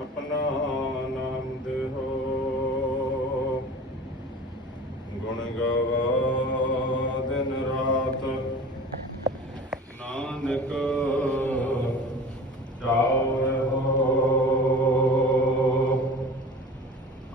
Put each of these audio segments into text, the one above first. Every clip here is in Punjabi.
ਆਪਣਾ ਨਾਮ ਦੇਹੋ ਗੁਣ ਗਾਵਾ ਦਿਨ ਰਾਤ। ਨਾਨਕ ਚਾਵ ਹੋ।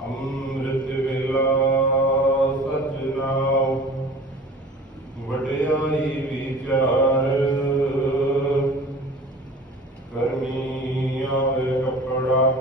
ਅੰਮ੍ਰਿਤ ਵੇਲਾ ਸਚ ਨਾਮ ਵਡਿਆਈ ਵਿਚਾਰ ਕਰਮੀ ਆਵੇ ਕਪੜਾ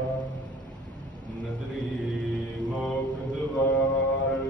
ਨਦਰੀ ਮੋਖ ਦਵਾਰ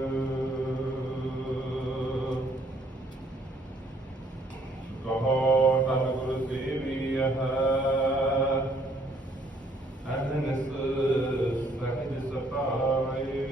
ਕਹੋ ਤਨ ਗੁਰ ਸੇਵੀਐ ਅਨਨਸ ਸਹਿਜ ਸਪਾਏ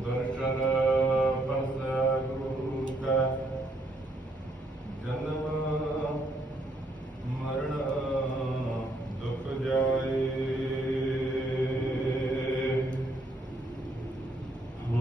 ਦਰਸ਼ਨ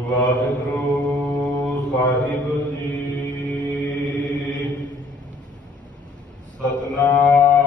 ਵਾਹਿਗੁਰੂ ਸਾਹਿਬ ਜੀ ਸਤਨਾਮ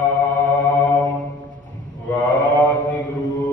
ਵਾਹਿਗੁਰੂ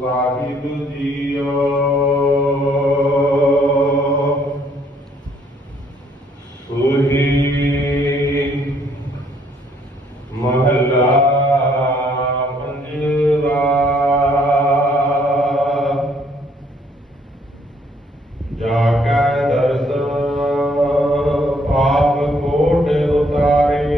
ਸਾਹਿਬ ਜੀਓ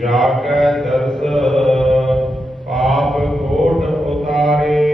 ਜਾ ਕੈ ਦਰਸ, ਪਾਪ ਕੋਟ ਉਤਾਰੇ।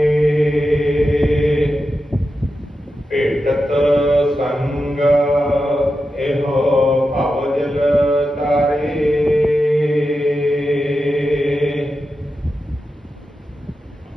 ਭੇਟਤ ਸੰਗ, ਇਹੋ ਭਵ ਜਲ ਤਾਰੇ।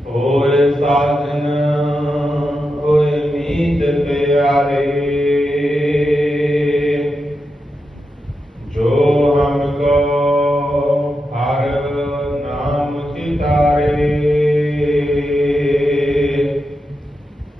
ਹੋਏ ਸਾਜਨ ਹੋਏ ਮੀਤ ਪਿਆਰੇ।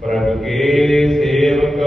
ਪ੍ਰਭ ਕੇ ਸੇਵਕ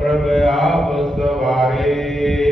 ਪ੍ਰਭ ਆਪ ਸਵਾਰੇ।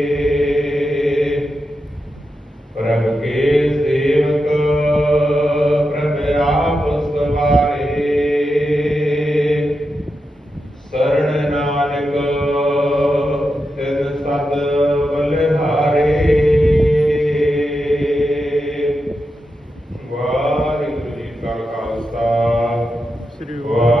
through